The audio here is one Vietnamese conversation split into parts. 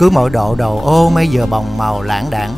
cứ mỗi độ đầu ô mấy giờ bồng màu lãng đảng,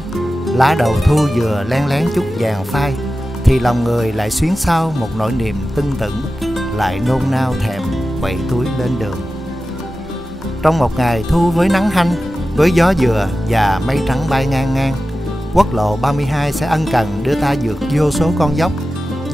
lá đầu thu vừa len lén chút vàng phai, thì lòng người lại xuyến sau một nỗi niềm tưng tửng lại nôn nao thèm quậy túi lên đường. Trong một ngày thu với nắng hanh, với gió dừa và mây trắng bay ngang ngang, quốc lộ 32 sẽ ân cần đưa ta vượt vô số con dốc,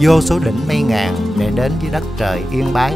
vô số đỉnh mây ngàn để đến với đất trời yên bái,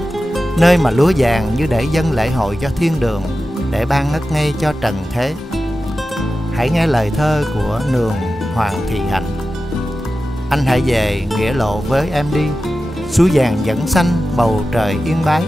nơi mà lúa vàng như để dân lễ hội cho thiên đường, để ban ngất ngay cho trần thế. Hãy nghe lời thơ của nường hoàng thị hạnh. Anh hãy về nghĩa lộ với em đi suối vàng vẫn xanh, bầu trời yên bái.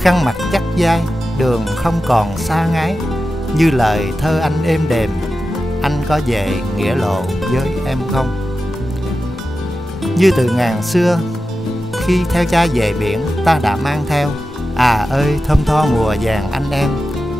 Khăn mặt chắc dai, đường không còn xa ngái. Như lời thơ anh êm đềm, anh có về nghĩa lộ với em không? Như từ ngàn xưa, khi theo cha về biển, ta đã mang theo. À ơi, thơm tho mùa vàng anh em.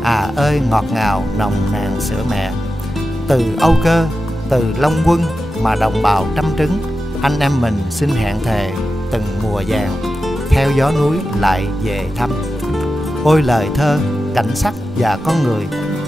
À ơi, ngọt ngào nồng nàn sữa mẹ. Từ âu cơ, từ long quân mà đồng bào trăm trứng, anh em mình xin hẹn thề từng mùa vàng, theo gió núi lại về thăm. Ôi lời thơ, cảnh sắc và con người,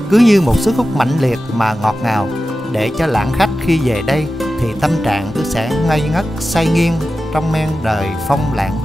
cứ như một sức hút mạnh liệt mà ngọt ngào. Để cho lãng khách khi về đây, thì tâm trạng cứ sẽ ngây ngất, say nghiêng trong men đời phong lãng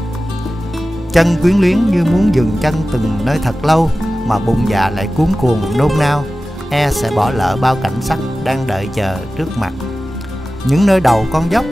chân quyến luyến như muốn dừng chân từng nơi thật lâu, mà bụng dạ lại cuốn cuồng nôn nao. E sẽ bỏ lỡ bao cảnh sắc đang đợi chờ trước mặt. Những nơi đầu con dốc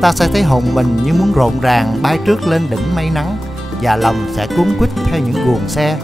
ta sẽ thấy hồn mình như muốn rộn ràng bay trước lên đỉnh mây nắng, và lòng sẽ cuốn quýt theo những guồng xe.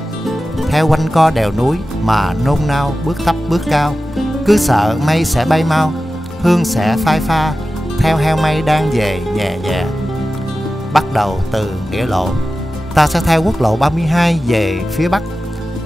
Theo quanh co đèo núi mà nôn nao bước thấp bước cao, cứ sợ mây sẽ bay mau, hương sẽ phai pha, theo heo mây đang về nhẹ nhẹ. Bắt đầu từ nghĩa lộ, ta sẽ theo quốc lộ 32 về phía bắc,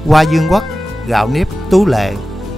qua dương quốc, gạo nếp, tú lệ,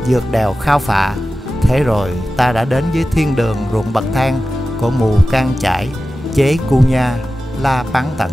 vượt đèo khao phạ. Thế rồi ta đã đến với thiên đường ruộng bậc thang của mù can chải, chế cu nha, la bán tận.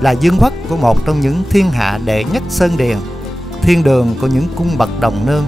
Là dương quốc của một trong những thiên hạ đệ nhất sơn điền, thiên đường của những cung bậc đồng nương.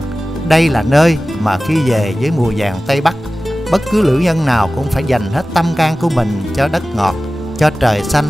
Đây là nơi mà khi về với mùa vàng tây bắc, bất cứ lữ nhân nào cũng phải dành hết tâm can của mình cho đất ngọt, cho trời xanh,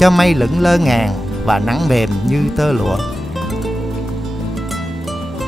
cho mây lững lơ ngàn và nắng mềm như tơ lụa.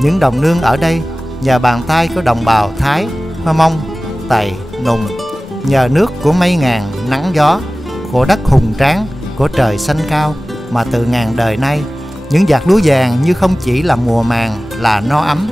Những đồng nương ở đây nhờ bàn tay của đồng bào thái, hoa mông, tày, nùng nhờ nước của mây ngàn nắng gió, của đất hùng tráng, của trời xanh cao, mà từ ngàn đời nay, những giạt lúa vàng như không chỉ là mùa màng, là no ấm.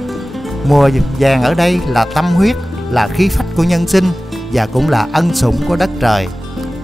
Mùa vàng ở đây là tâm huyết, là khí phách của nhân sinh, và cũng là ân sủng của đất trời.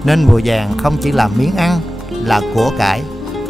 Nên mùa vàng không chỉ là miếng ăn, là của cải.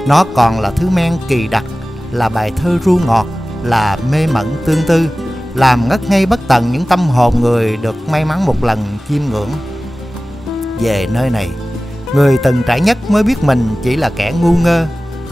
Nó còn là thứ men kỳ đặc, là bài thơ ru ngọt, là mê mẩn tương tư làm ngất ngây bất tận những tâm hồn người được may mắn một lần chiêm ngưỡng. Về nơi này, người từng trải nhất mới biết mình chỉ là kẻ ngu ngơ,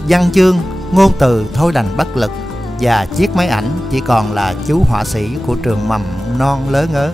văn chương, ngôn từ thôi đành bất lực, và chiếc máy ảnh chỉ còn là chú họa sĩ của trường mầm non lớ ngớ.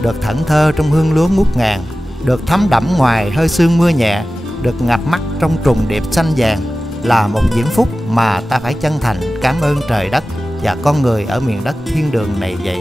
Được thẫn thơ trong hương lúa ngút ngàn, được thấm đẫm ngoài hơi sương mưa nhẹ, được ngập mắt trong trùng điệp xanh vàng là một diễm phúc mà ta phải chân thành cảm ơn trời đất và con người ở miền đất thiên đường này vậy.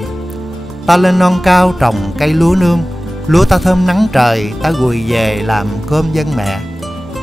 Ta lên non cao trồng cây lúa nương lúa ta thơm nắng trời, ta gùi về làm cơm dân mẹ.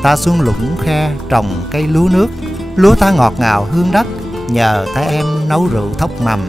Ta xuống lũng khe trồng cây lúa nước, lúa ta ngọt ngào hương đất nhờ ta em nấu rượu thóc mầm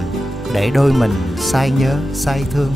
để đôi mình say nhớ, say thương.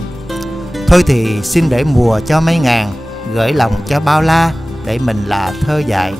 Thôi thì xin để mùa cho mấy ngàn, gửi lòng cho bao la để mình là thơ dại.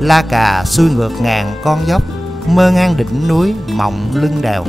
La cà xuôi ngược ngàn con dốc mơ ngang đỉnh núi mộng lưng đèo,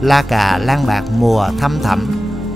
la cà lan bạc mùa thăm thẳm,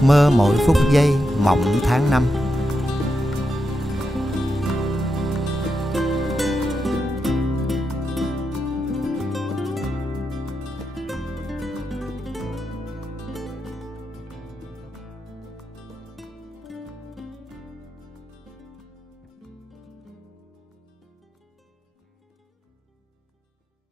mơ mỗi phút giây mộng tháng năm.